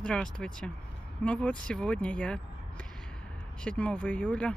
Здравствуйте. Ну вот сегодня я 7 июля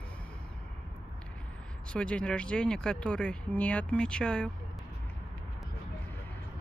свой день рождения, который не отмечаю,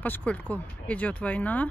поскольку идет война.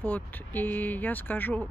Вот, и я скажу,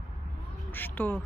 что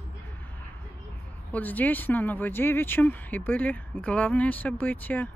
вот здесь, на Новодевичьем, и были главные события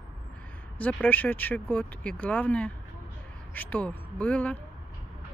за прошедший год, и главное, что было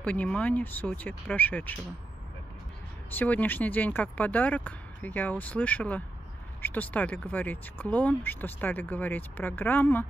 понимание сути прошедшего. Сегодняшний день как подарок я услышала, что стали говорить клон, что стали говорить программа.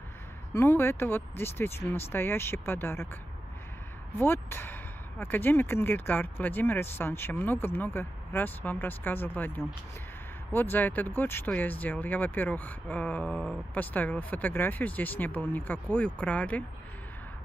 Ну, это вот действительно настоящий подарок. Вот академик Энгельгард Владимир Александрович много-много раз вам рассказывала о нем. Вот за этот год что я сделала? Я, во-первых, э, поставила фотографию, здесь не было никакой, украли.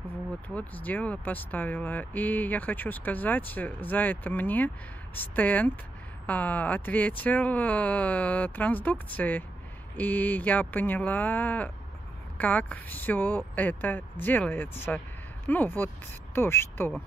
Вот, вот сделала, поставила. И я хочу сказать, за это мне стенд а, ответил а, трансдукцией. И я поняла, как все это делается. Ну, вот то, что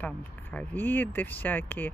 там ковиды всякие.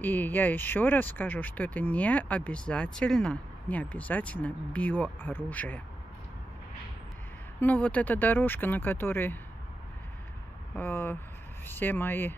И я еще раз скажу, что это не обязательно, не обязательно биооружие. Ну, вот эта дорожка, на которой все мои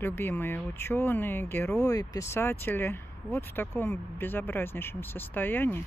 любимые ученые, герои, писатели. Вот в таком безобразнейшем состоянии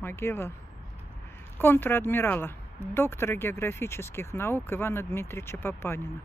могила контр-адмирала, доктора географических наук Ивана Дмитриевича Папанина.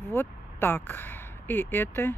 Вот так. И эта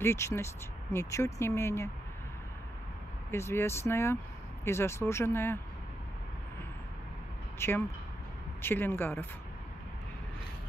личность ничуть не менее известная и заслуженная, чем Челенгаров.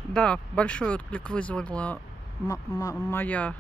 Да, большой отклик вызвала моя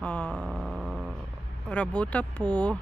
э, работа по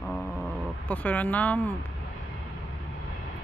э, похоронам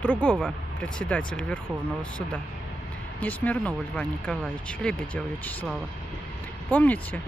другого председателя Верховного суда. Не Смирнова Льва Николаевича, Лебедева Вячеслава. Помните?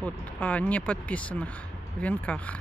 Вот о неподписанных венках.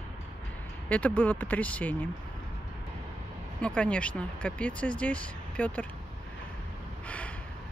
Это было потрясением. Ну, конечно, копится здесь Петр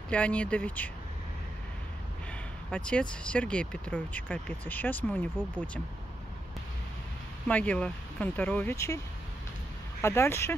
Леонидович. Отец Сергей Петрович Капица. Сейчас мы у него будем. Могила Конторовичей. А дальше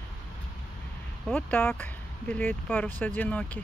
вот так белеет парус одинокий.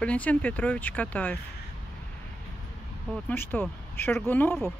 Валентин Петрович Катаев. Вот, ну что, Шаргунову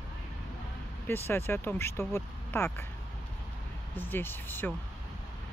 писать о том, что вот так здесь все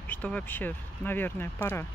что вообще, наверное, пора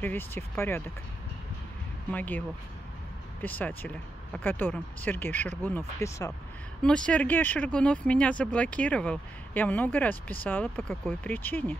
привести в порядок могилу писателя, о котором Сергей Шергунов писал. Но Сергей Шергунов меня заблокировал. Я много раз писала, по какой причине.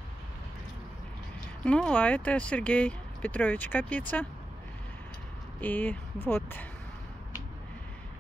Ну, а это Сергей Петрович Капица. И вот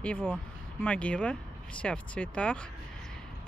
его могила, вся в цветах.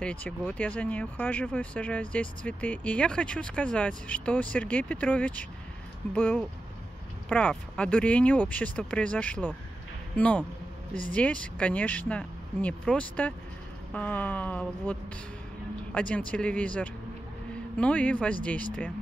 Третий год я за ней ухаживаю, сажаю здесь цветы. И я хочу сказать, что Сергей Петрович был прав. Одурение общества произошло. Но здесь, конечно, не просто а, вот один телевизор, но и воздействие.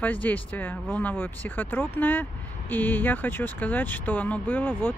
Воздействие волновое психотропное. И я хочу сказать, что оно было вот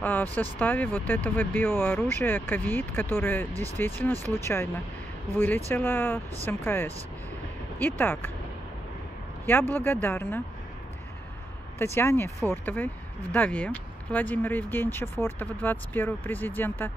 в составе вот этого биооружия ковид, которое действительно случайно вылетело с МКС. Итак, я благодарна Татьяне Фортовой, вдове Владимира Евгеньевича Фортова, 21-го президента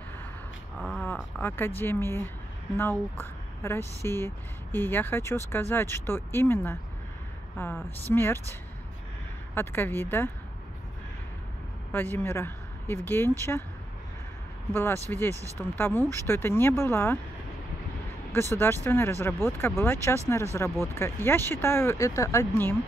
а, Академии наук России. И я хочу сказать, что именно а, смерть от ковида Владимира Евгеньевича была свидетельством тому, что это не была государственная разработка, была частная разработка. Я считаю это одним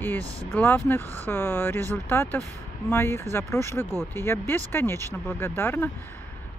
из главных э, результатов моих за прошлый год. И я бесконечно благодарна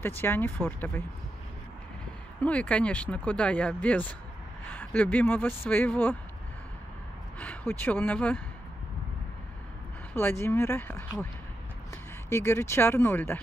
Татьяне Фортовой. Ну и, конечно, куда я без любимого своего ученого Владимира, ой, Игоря Арнольда.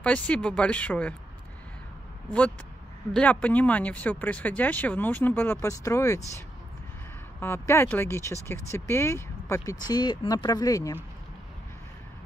Спасибо большое. Вот для понимания всего происходящего нужно было построить а, пять логических цепей по пяти направлениям.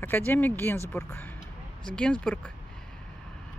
Академик Гинзбург. С Гинзбург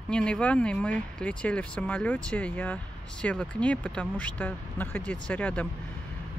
Нины Ивановной мы летели в самолете. Я села к ней, потому что находиться рядом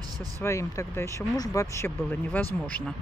со своим тогда еще мужем вообще было невозможно.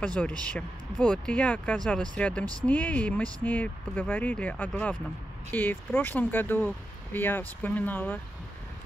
Позорище. Вот, и я оказалась рядом с ней, и мы с ней поговорили о главном. И в прошлом году я вспоминала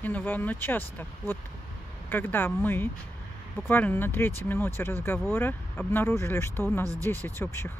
Нину Ивановну часто. Вот когда мы буквально на третьей минуте разговора обнаружили, что у нас 10 общих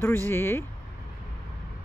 друзей,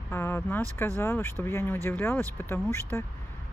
а она сказала, чтобы я не удивлялась, потому что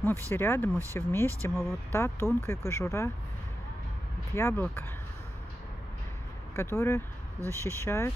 мы все рядом, мы все вместе, мы вот та тонкая кожура яблока, которая защищает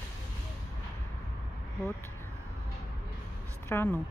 вот страну.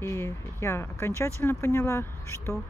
И я окончательно поняла, что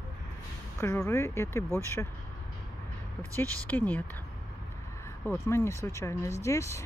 кожуры этой больше фактически нет. Вот, мы не случайно здесь.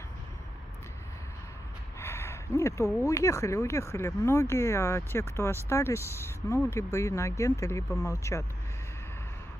Нет, уехали, уехали многие, а те, кто остались, ну, либо иноагенты, либо молчат.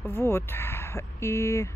Вот. И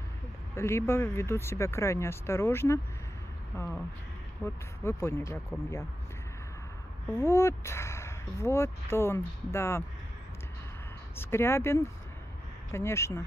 либо ведут себя крайне осторожно. А, вот вы поняли, о ком я. Вот, вот он, да. Скрябин, конечно,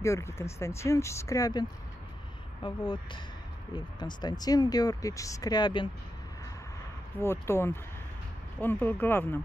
Георгий Константинович Скрябин. Вот. И Константин Георгиевич Скрябин. Вот он. Он был главным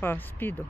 по СПИДу.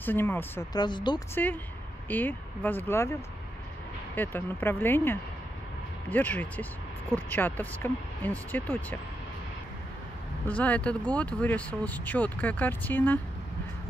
Занимался трансдукцией и возглавил это направление, держитесь, в Курчатовском институте. За этот год вырисовалась четкая картина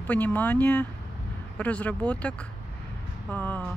понимания разработок э,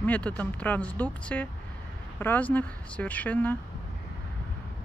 методом трансдукции разных совершенно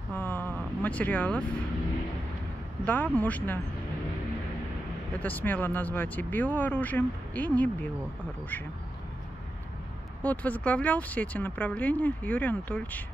э, материалов. Да, можно это смело назвать и биооружием, и не биооружием. Вот возглавлял все эти направления Юрий Анатольевич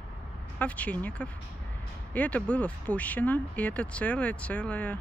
Овчинников. И это было впущено, и это целая-целая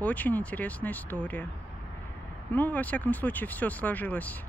очень интересная история. Ну, во всяком случае, все сложилось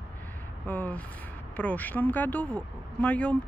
э, в прошлом году, в моем.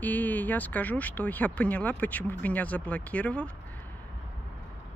И я скажу, что я поняла, почему меня заблокировал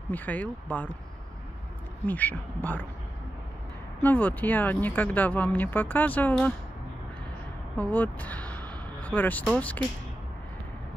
Михаил Бару. Миша Бару. Ну вот, я никогда вам не показывала. Вот Хворостовский.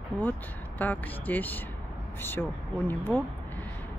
Вот так здесь все у него.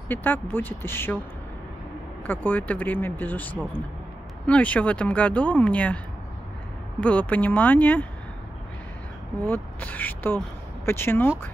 И так будет еще какое-то время, безусловно. Но еще в этом году мне было понимание, вот что починок,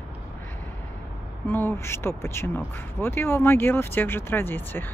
ну что починок, вот его могила в тех же традициях.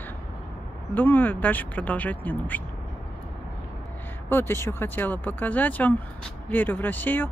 Думаю, дальше продолжать не нужно. Вот еще хотела показать вам, верю в Россию,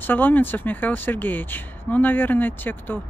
Соломенцев Михаил Сергеевич. Ну, наверное, те, кто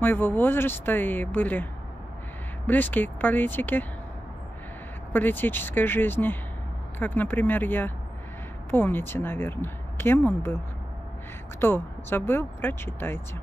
моего возраста и были близкие к политике, к политической жизни, как, например, я. Помните, наверное, кем он был. Кто забыл, прочитайте.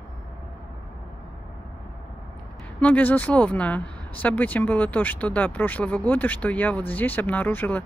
Ну, безусловно, событием было то, что, да, прошлого года, что я вот здесь обнаружила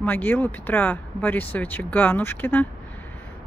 могилу Петра Борисовича Ганушкина.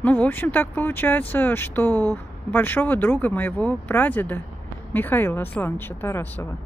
Ну, в общем, так получается, что большого друга моего прадеда – Михаила Аслановича Тарасова.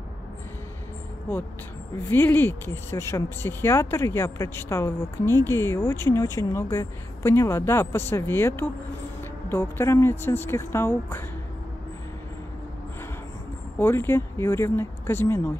Вот. Великий совершенно психиатр. Я прочитала его книги и очень-очень многое поняла. Да, по совету доктора медицинских наук Ольги Юрьевны Казьминой.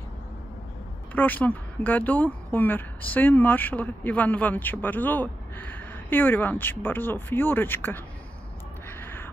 В прошлом году умер сын маршала Ивана Ивановича Борзова, Юрий Иванович Борзов, Юрочка.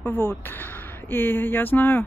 Вот. И я знаю,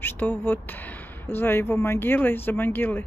что вот за его могилой, за могилой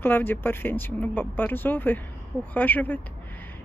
Клавдии Парфентьевны Борзовой ухаживает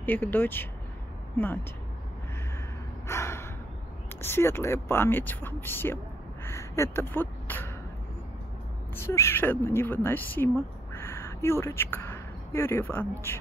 их дочь Надя. Светлая память вам всем. Это вот совершенно невыносимо. Юрочка, Юрий Иванович.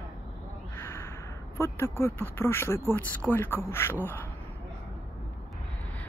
Вот такой был прошлый год, сколько ушло.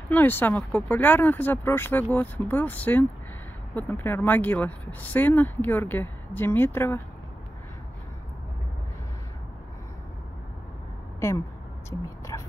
Ну и самых популярных за прошлый год был сын вот, например, могила сына Георгия Димитрова. М. Димитров.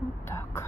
Вот так.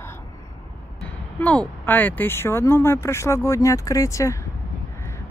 Ну, а это еще одно мое прошлогоднее открытие.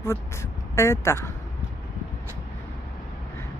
Вот это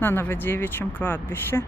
на Новодевичьем кладбище.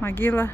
Могила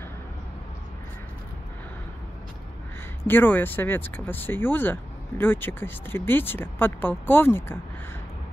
героя Советского Союза, летчика-истребителя, подполковника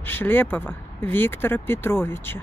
Шлепова Виктора Петровича.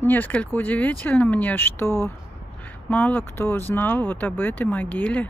Несколько удивительно мне, что мало кто знал вот об этой могиле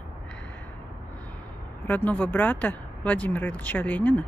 родного брата Владимира Ильича Ленина,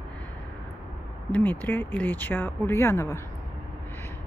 Дмитрия Ильича Ульянова.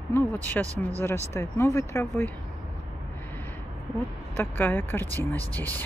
Ну вот сейчас она зарастает новой травой. Вот такая картина здесь.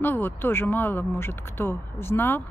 Ну вот, тоже мало, может, кто знал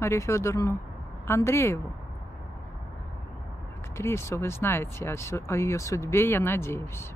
Марию Федоровну Андрееву актрису, вы знаете о, о ее судьбе, я надеюсь.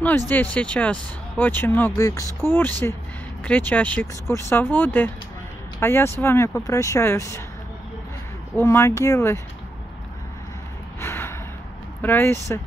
Но здесь сейчас очень много экскурсий, кричащие экскурсоводы. А я с вами попрощаюсь у могилы Раисы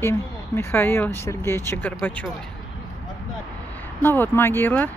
и Михаила Сергеевича Горбачева. Ну вот могила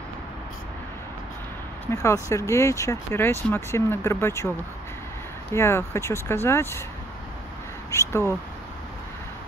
Михаила Сергеевича и Раисы Максимовны Горбачевых я хочу сказать, что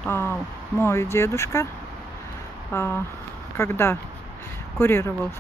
а, мой дедушка, а, когда курировал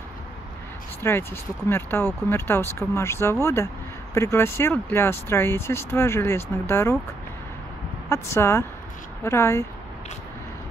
строительство Кумертау Кумертауского машзавода, пригласил для строительства железных дорог отца Рай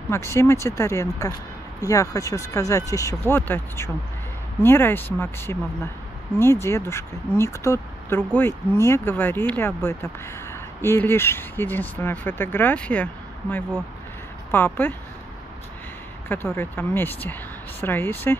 Максима Титаренко. Я хочу сказать еще вот о чем. Не Раиса Максимовна, не дедушка, никто другой не говорили об этом. И лишь единственная фотография моего папы, который там вместе с Раисой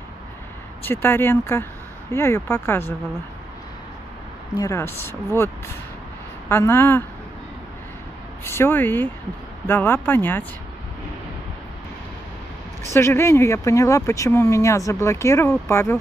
Титаренко, я ее показывала не раз. Вот она все и дала понять. К сожалению, я поняла, почему меня заблокировал Павел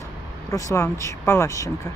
Русланович Палащенко.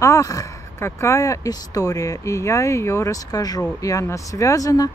Ах, какая история, и я ее расскажу. И она связана,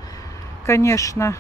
конечно,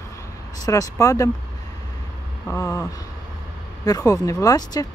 с распадом э, верховной власти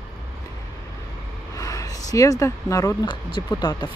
съезда народных депутатов.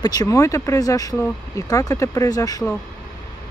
Почему это произошло и как это произошло,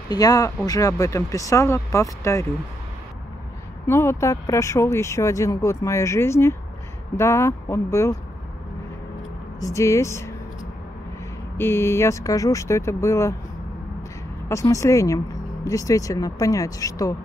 я уже об этом писала, повторю. Ну вот так прошел еще один год моей жизни. Да, он был здесь, и я скажу, что это было осмыслением. Действительно, понять, что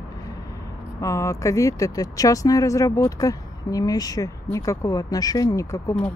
а, ковид – это частная разработка, не имеющая никакого отношения ни к какому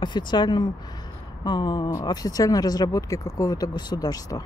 официальному, а, официальной разработке какого-то государства.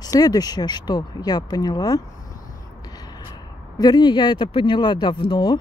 Следующее, что я поняла, вернее, я это поняла давно,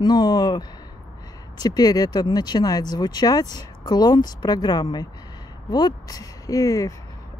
но теперь это начинает звучать клон с программой. Вот и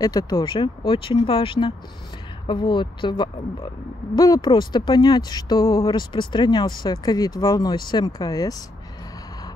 это тоже очень важно. Вот. Было просто понять, что распространялся ковид волной с МКС.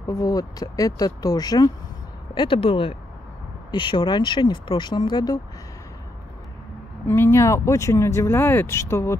Вот. Это тоже. Это было еще раньше, не в прошлом году. Меня очень удивляет, что вот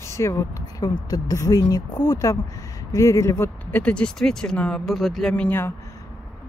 все вот какому-то двойнику там верили. Вот это действительно было для меня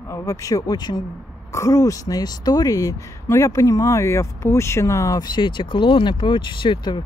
вообще очень грустной истории. Но я понимаю, я впущена, все эти клоны, прочее, все это,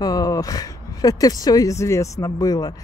э, это все известно было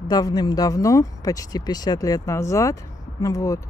давным-давно, почти 50 лет назад. Вот.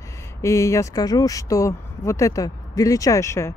И я скажу, что вот это величайшее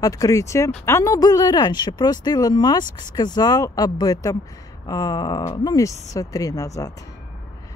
открытие, оно было раньше. Просто Илон Маск сказал об этом, э, ну, месяца три назад.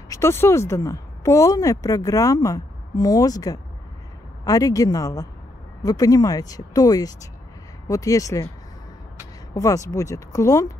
Что создана полная программа мозга оригинала. Вы понимаете? То есть, вот если у вас будет клон,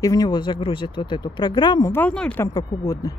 и в него загрузят вот эту программу, волну или там как угодно,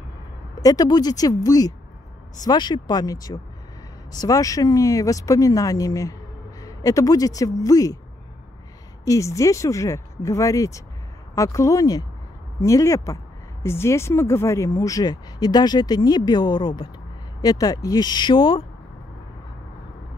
это будете вы с вашей памятью, с вашими воспоминаниями. Это будете вы. И здесь уже говорить о клоне нелепо. Здесь мы говорим уже, и даже это не биоробот, это еще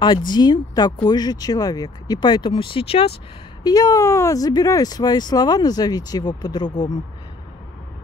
один такой же человек. И поэтому сейчас я забираю свои слова, назовите его по-другому.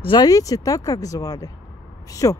Зовите так, как звали. Все.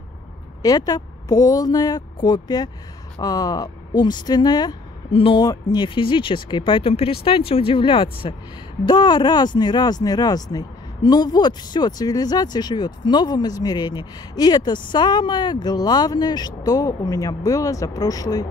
Это полная копия э, умственная, но не физической. Поэтому перестаньте удивляться. Да, разный, разный, разный. Но вот все, цивилизация живет в новом измерении. И это самое главное, что у меня было за прошлый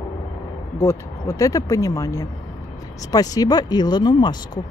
год. Вот это понимание. Спасибо Илону Маску.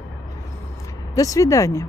До свидания.